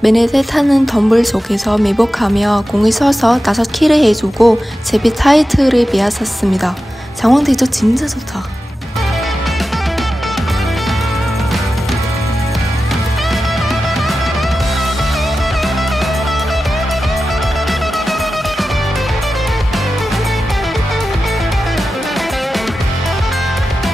맨넷에 타는 덤블 속에서 매복하며 공을 서서 다섯 키를 해주고 제비 타이틀을 빼앗았습니다. 상황 대저 진짜 좋다.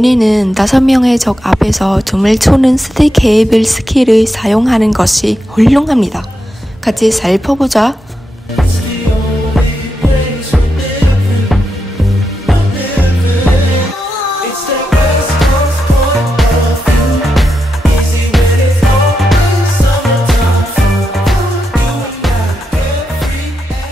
Fanny는 다섯 명의 적 앞에서 춤을 추는 steel cable 스킬을 사용하는 것이 훌륭합니다. 같이 살펴보자.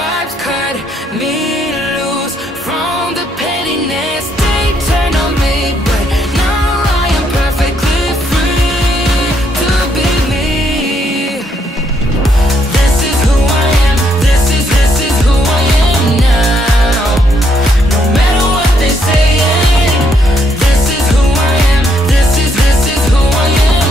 vibes cut me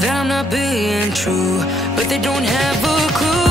that I'm not being true, but they don't have a clue.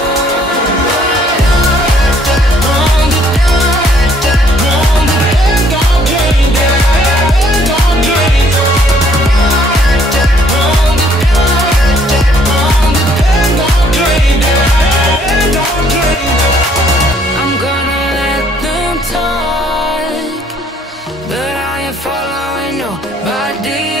day